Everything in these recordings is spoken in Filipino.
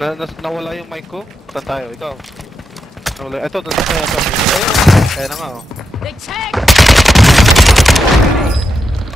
Na, na, nawala yung mic ko. Saan tayo? Ikaw. Nawala. Ito, ito, ito, ito. Ayun. Kaya na nga, oh. They tag!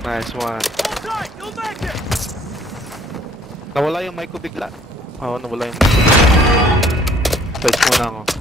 Nice one. Nawala yung mic ko bigla. Oo, nawala yung mic ko. Search muna ako.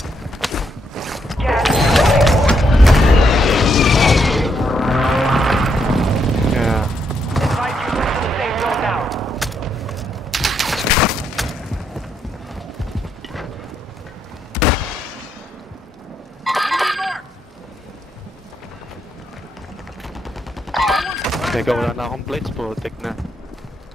Teka, wala na akong plates po. Tek na.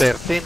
13.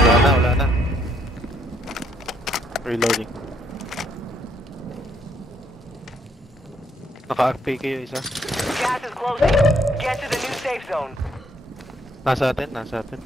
Wala na, wala na. Reloading. Naka-RPK yung isa. Gas is closing. Get to the new safe zone. Nasa atin, nasa atin.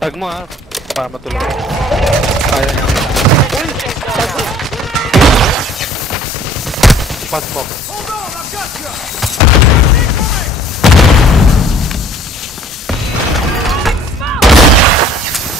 Tag mo ha, para matulog. Kaya niya. Pass mo. Hold on, I've got you!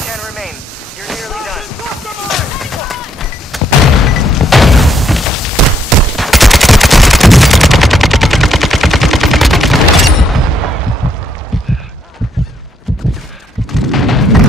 Ten remain. You're nearly done.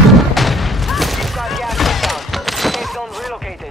You've got gas inbound. Safe zone relocated. Oy, sa likod ko. Gas moving in. Oy, Try putik, to move sige, to the sige. safe zone now. Made it to the top five. Good work. You're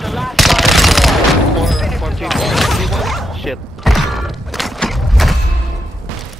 the last five. Finish For the job. 41. Shit.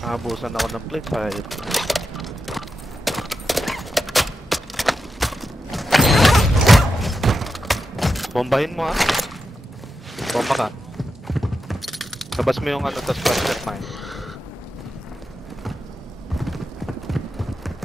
Nakabusan ako ng plate. Hayop. Bombahin mo ha. Bomba ka. Labas mo yung ano, tas flashlight mine.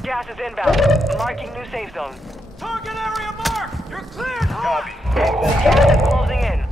Gas is inbound. Marking new safe zone. Target area marked! You're cleared! Copy. Gas is closing in.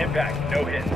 Impact, no hinge.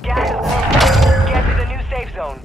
Gas is closing in. Get to the new safe zone.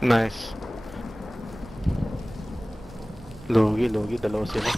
Nice. Logi, logi, dalawa sila.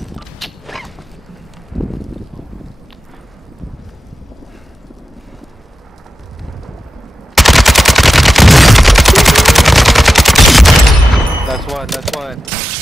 That's one, that's one.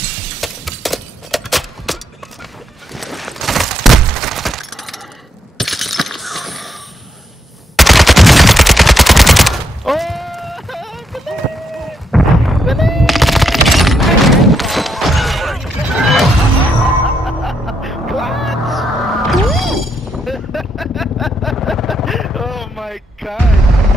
Oh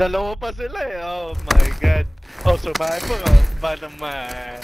Dalawa pa sila eh. Oh my god. Oh, survivor. Oh, ba naman?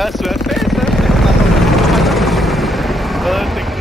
Ah, swerte, swerte. Oh.